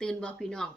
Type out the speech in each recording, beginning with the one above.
ตื่นบอพี่น้อง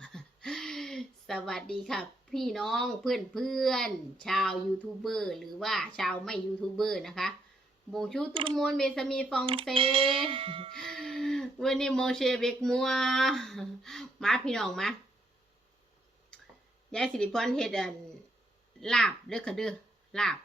สวัสดีค่ะ พี่น้องเพื่อนเพื่อนชาวยูทูบเบอร์หรือว่าชาวไม่ยูทูบเบอร์นะคะโบชูตุลมนเบสมีฟองเซวันนี้โมเชเบกมัว มาพี่น้องมายายสิริพรเฮ็ดอันลาบเด้อค่ะเด้อลาบ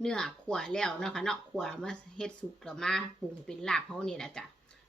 เนื้อขวแล้วเนาะค่ะเนาะขวมาเฮ็ดสุกแล้วมาปรุงเป็นลาบเฮานี่แหละจ้ะ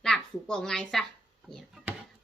ลาบสุกก็ง่ายซะเนี่ย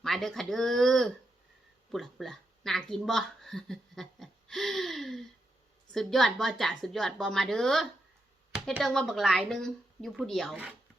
มาเด้อค่ะเด้อปุระปุระน่ากินบ่สุดยอดบ่จ้ะสุดยอดบ่มาเด้อเฮ็ดเรื่องว่าบักหลายหนึงอยู่ผู้เดียว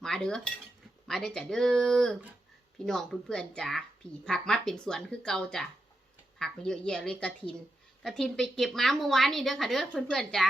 มาเด้อมาเด้อจ้ะเด้อพี่น้องเพื่อนๆจ้ะผีผักมาเป็นสวนคือเก่าจ้ะผักเยอะแยะเลยกระถิน กระถินไปเก็บมาเมื่อวานนี่เด้อค่ะเด้อเพื่อนๆจ้ะ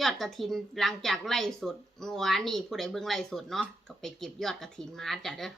ยอดกระถินหลังจากไล่สดเมื่อวานนี่ผู้ใดเบิ่งไล่สดเนาะก็ไปเก็บยอดกระถินมาจ้ะเด้อ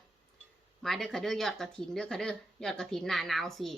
มาเด้อค่ะเด้อยอดกระถินเด้อค่ะเด้อยอดกระถินหนาหนาวสิ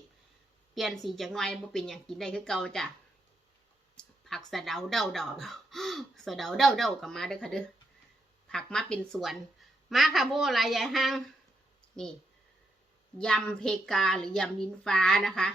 เปลี่ยนสีจากน่อยบ่เป็นอย่างกินได้คือเก่าจ้ะผักสะเดาเดาดอกสะเดาเดาเดากับมาเด้อค่ะเด้อผักมาเป็นสวน มาค่ะโบลายยายห้างนี่ยำเพกาหรือยำลินฟ้านะคะ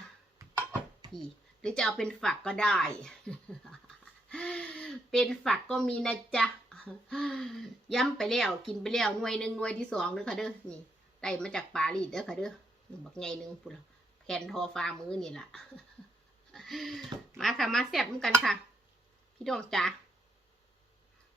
นี่หรือจะเอาเป็นฝักก็ได้ เป็นฝักก็มีนะจ๊ะย้ำไปแล้วกินไปแล้วหน่วยหนึ่งหน่วยที่สองเด้อค่ะเด้อนี่ ได้มาจากปารีสเด้อค่ะเด้อบักใหญ่หนึ่งปุ่นแผ่นทอฟ้ามือนี่แหละมาค่ะมาแซ่บมกันค่ะ พี่ดองจ๋า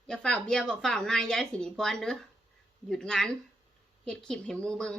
อย่าเฝ้าเบียร์บอกเฝ้านายยายสิริพรเด้อหยุดงานเฮ็ดคลิปให้มูเบิง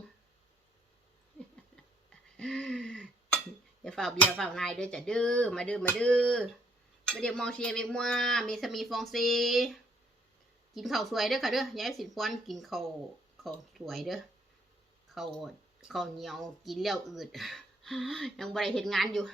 อย่าเฝ้าเบียร์เฝ้านายเด้อจ้ะเด้อมาเด้อมาเด้อม่ได้มองเชียร์เบกมัวมีสมีฟองซีกินข้าวสวยเด้อค่ะเด้อยายสินพรกินข้าวข้าวสวยเด้อ ข้าวข้าเหนียวกินแล้วอืดยังบ่ได้เห็นงานอยู่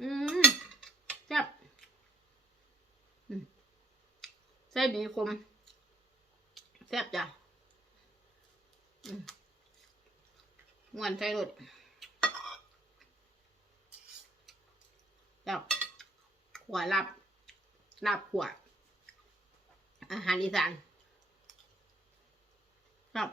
อืมแซ่บอืมใส่บีคมแซ่บจ้ะมวนใส่รสจับขวลับลาบขวอาหารอีสานครับ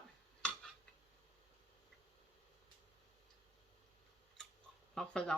พักสะเดา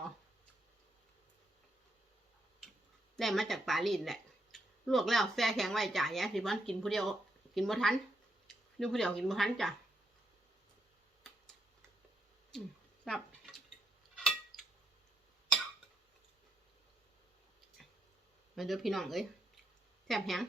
ได้มาจากปารีสแหละ ลวกแล้วแช่แข็งไว้จ่ายยะสิบวันกินผู้เดียว กินบ่ทันอยู่ผู้เดียวกินบ่ทันจ้ะครับมาดูพี่น้องเอ้ยแซ่บแฮง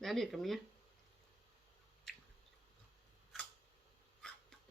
แล้วเด็ดกับนี้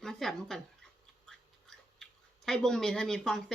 มาแซ่บเหมือนกันใช้บงมีถ้ามีฟองเซ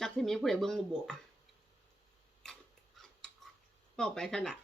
จักที่มีผู้ใดเบิ้งบุโบก็ไปขนาด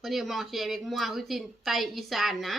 วันนี้มองเชียร์เบกมัวคือจินไตอีสานนะ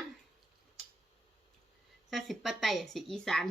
ถ้าสิปะไตสิอีสาน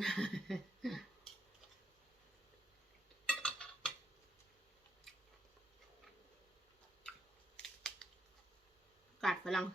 าดฝรั่ง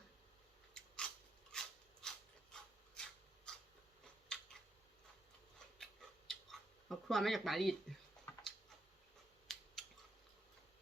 เอาครัวมาจากปารีส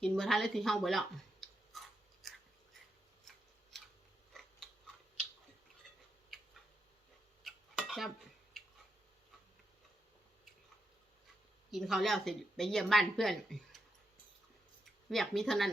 กินเบอร์ทันเลยที่ห้องเบอร์แล้วครับกินเขาแล้วเสร็จไปเยี่ยมบ้านเพื่อนเรียกมีเท่านั้น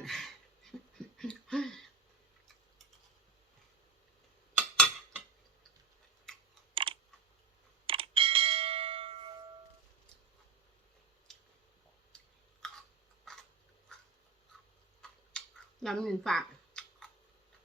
ยำหนึ่งฝาก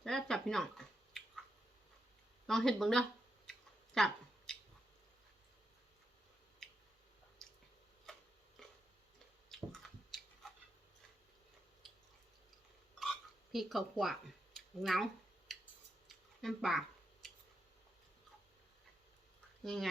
แล้วจับพี่น้องลองเห็ดเบ้างเด้อจับพริกข้าวขวางเงาน้ำปลายังไง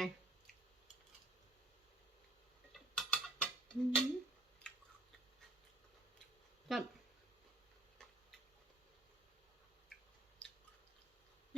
จับ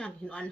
อืมจับอยากกินอัน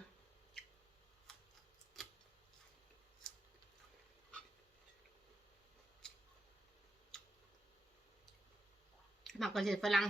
ก็เสร็จฝรั่ง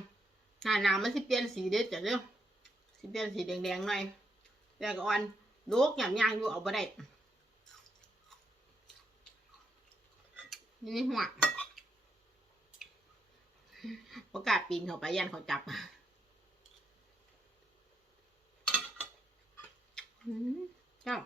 หน้าหนาวมันสิเปลี่ยนสีเด้อจ้ะเด้อสิเปลี่ยนสีแดงๆหน่อยแล้วก็อ่อนโลกหยำยางอยู่เอาบ่ได้นี่หัวประกาศปีนเข้าไปยันเขาจับอืม เจ้า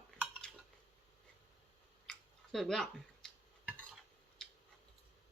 สร็จแล้ว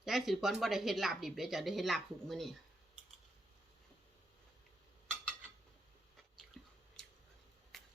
ยายสิพรบ่ได้เฮ็ดลาบดิบเดี๋ยวจะได้เฮ็ดลาบสุกมื้อนี้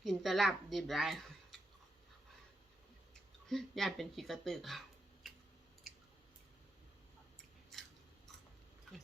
กินแต่ลาบดิบได้ญาติเป็นขี้กระตือก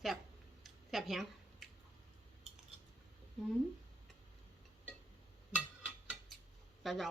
แซ่บแซ่บแฮงอืม กระเดา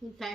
นี่ใช่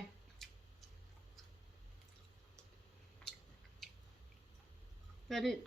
That it.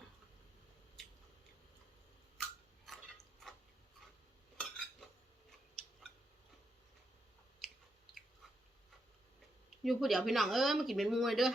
อยู่ผู้เดียวพี่น้องเออมากินเป็นมวยเด้อ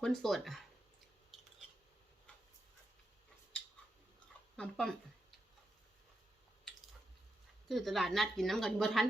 คนสดอะน้ำปั้ม ซื้อตลาดนัดกินน้ำกันบ่ทัน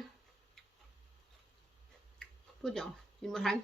ผู้เดียวกินบ่ทัน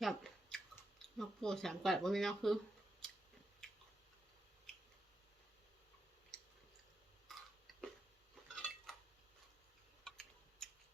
ครับนกโปสามกัดวันนี้นะคือ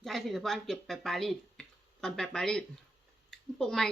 ย้ายสิริพรเก็บไปปารีส ตอนไปปารีสปลูกใหม่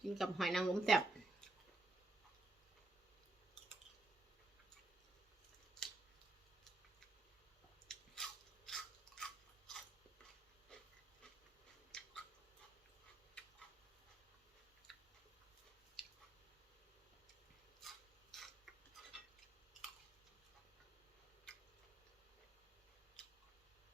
กินกับหอยนางรมแซ่บ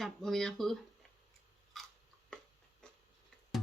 จับวันนี้นะคือ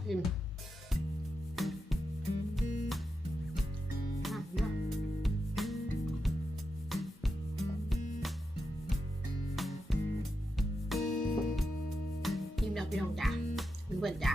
อิ่มอะเนาะอิ่มแล้วพี่น้องจ๋าเพื่อนจ๋า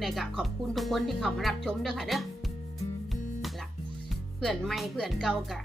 ได้ก็ขอบคุณทุกคนที่เข้ามารับชมด้วยค่ะเด้อละเพื่อนใหม่เพื่อนเก่ากะ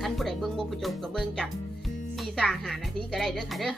ท่านผู้ใดเบิ่งบ่ประจบกับเบิ่งจากซีซ่าหานาทีก็ได้เด้อค่ะเด้อ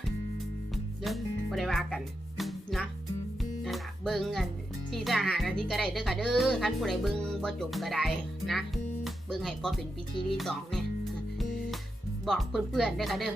เด้อบ่ได้ว่ากันนะนั่นแหละเบิ่งกันที่สหานาทีก็ได้เด้อค่ะเด้อคันผู้ใดเบิ่งบ่จบก็ได้นะ เบิ่งให้พอเป็นปีที่ที่สองเนี่ยบอกเพื่อนๆเด้อค่ะเด้อ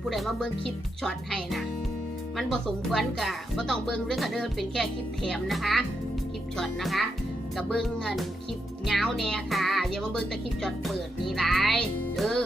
ผู้ใดมาเบิ่งคลิปช็อตให้นะมันบ่สมควรกับบ่ต้องเบิ่งเด้อค่ะเด้อเป็นแค่คลิปแถมนะคะ คลิปช็อตนะคะกับเบิ่งเงินคลิปยาแน่ค่ะอย่ามาเบิ่งแต่คลิปช็อตเปิดนี่หลายเด้อ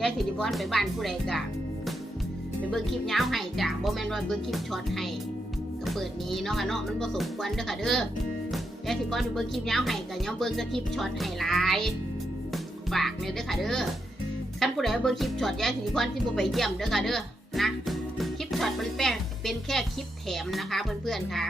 ยายสิริพรไปบ้านผู้ใดก็ ไปเบิ่งคลิปยาวให้จ้ะบ่แม่นว่าเบิ่งคลิปช็อตให้ก็เปิดนี้เนาะค่ะเนาะมันบ่สมควรเด้อค่ะเด้อแต่สิก่อนไปเบิ่งคลิปยาวให้ก็ยังเบิ่งแต่คลิปช็อตให้หลายฝากเนี่ยเด้อค่ะเด้อคันผู้ใดเบิ่งคลิปช็อตยายสิริพรสิบ่ไปเยี่ยมเด้อค่ะเด้อนะคลิปช็อตมันแป้งเป็นแค่คลิปแถมนะคะเพื่อนๆค่ะ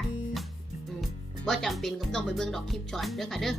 อืมบ่จำเป็นก็ต้องไปเบิ่งดอกคลิปช็อตเด้อค่ะเด้อ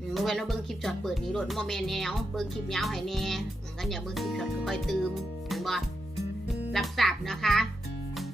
อืมบ่แม่นว่าเบิ่งคลิปช็อตเปิดนี้โลดบ่แมนแนวเบิ่งคลิปยาวให้แน่กันอย่าเบิ่งคลิปช็อตค่อยตืมเห็นบ่ รับทราบนะคะ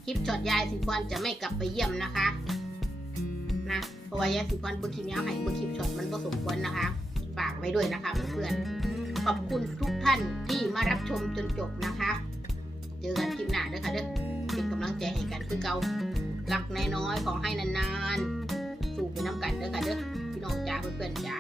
คลิปจอดยายสิพรจะไม่กลับไปเยี่ยมนะคะนะเพราะว่ายายสิพรเบอร์คลิปนี้เอาให้เบอร์คลิปช็อตมันก็สมควรนะคะ ฝากไว้ด้วยนะคะเพื่อนๆขอบคุณทุกท่านที่มารับชมจนจบนะคะ เจอกันคลิปหน้าด้อค่ะเด้อเป็นกำลังใจให้กันคือเก่ารักน้อยๆขอให้นานๆ สู่ไปน้ำกันเด้อค่ะเด้อพี่น้องจ้าเพื่อนๆจ้า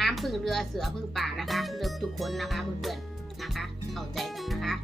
น้ำพึ่งเรือเสือพึ่งป่านะคะเลือกทุกคนนะคะเพื่อนๆนะคะ เข้าใจกันนะคะ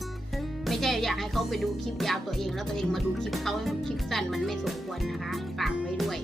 ใช่อยากให้เขาไปดูคลิปยาวตัวเอง แล้วตัวเองมาดูคลิปเขาคลิปสั้นมันไม่สมควรนะคะ ฝากไว้ด้วย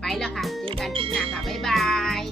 ไปแล้วค่ะเจอกันคลิปหน้าค่ะ บ๊ายบาย